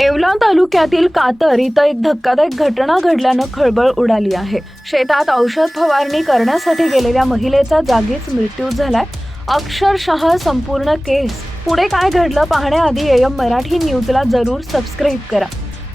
येवला तालुक्यातील कातर इथं एक धक्कादायक घटना घडल्यानं खळबळ उडाली आहे. शेतात औषध फवारणी करण्यासाठी गेलेल्या महिलेचा जागीच मृत्यू झालाय. अक्षरशः संपूर्ण केस पुढे काय घडलं पाहण्याआधी एम मराठी न्यूजला जरूर सबस्क्राईब करा.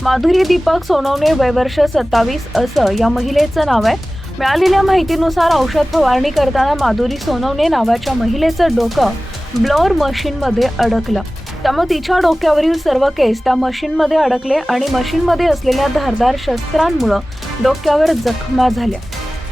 माधुरी दीपक सोनवणे वयवर्ष सत्तावीस असं या महिलेचं नाव आहे. मिळालेल्या माहितीनुसार औषध फवारणी करताना माधुरी सोनवणे नावाच्या महिलेचं डोकं ब्लोअर मशीनमध्ये अडकलं. त्यामुळे तिच्या डोक्यावरील सर्व केस त्या मशीनमध्ये अडकले आणि मशीनमध्ये असलेल्या धारदार शस्त्रांमुळं डोक्यावर जखमा झाल्या.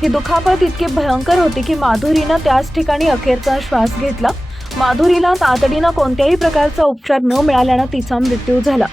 ही दुखापत इतकी भयंकर होती की माधुरीनं त्याच ठिकाणी अखेरचा श्वास घेतला. माधुरीला तातडीनं कोणत्याही प्रकारचा उपचार न मिळाल्यानं तिचा मृत्यू झाला.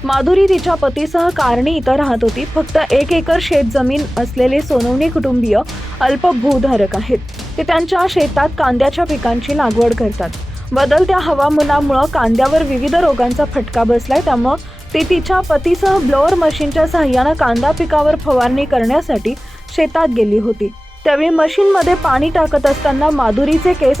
माधुरी तिच्या पतीसह कारणी इथं राहत होती. फक्त एक एकर शेत जमीन असलेले सोनवणी कुटुंबीय अल्प भूधारक आहेत. ते त्यांच्या शेतात कांद्याच्या पिकांची लागवड करतात. बदलत्या हवामानामुळं कांद्यावर विविध रोगांचा फटका बसलाय. त्यामुळं ती तिच्या पतीसह ब्लोअर मशीनच्या सहाय्यानं कांदा पिकावर फवारणी करण्यासाठी शेतात गेली होती. त्यावेळी मशीनमध्ये पाणी टाकत असताना माधुरीचे केस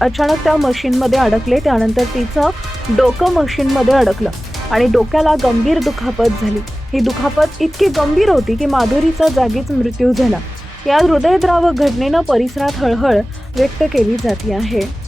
अचानक त्या मशीनमध्ये अडकले. त्यानंतर तिचं डोकं मशीनमध्ये अडकलं आणि डोक्याला गंभीर दुखापत झाली. ही दुखापत इतकी गंभीर होती की माधुरीचा जागीच मृत्यू झाला. या हृदयद्रावक घटनेनं परिसरात हळहळ व्यक्त केली जाते आहे.